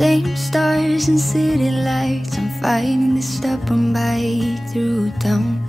Same stars and city lights. I'm fighting this stubborn bite through town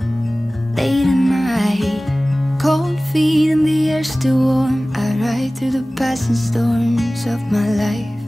Late at night Cold feet and the air still warm. I ride through the passing storms of my life.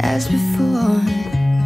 As before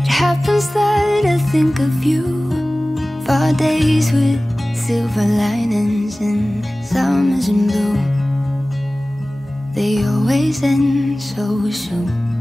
It happens that I think of you For days with silver linings And summers in blue They always end so soon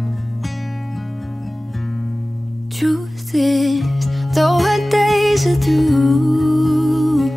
truth is, though our days are through,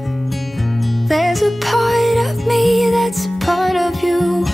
there's a part of me that's a part of you.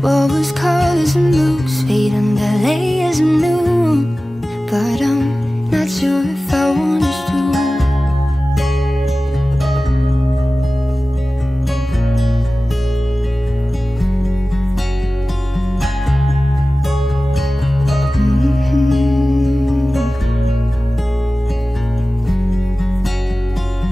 What was colors and blues fade under layers of new, but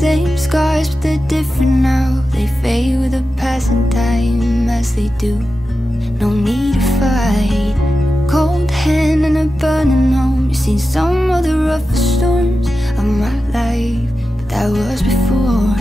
Same scars, but they're different now. They fade with the passing time, as they do. No need to fight. Cold hand and a burning home. You've seen some of the roughest storms of my life, but that was before.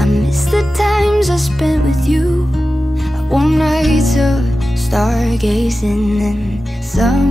I miss the times I spent with you. Warm nights of stargazing and summers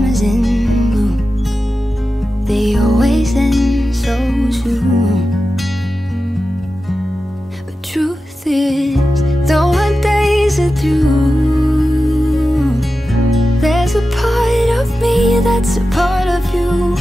that's a part of you.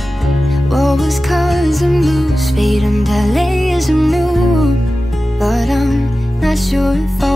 What was colors and blues fade under layers of new, but I'm not sure if I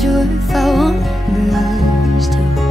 sure if I want much to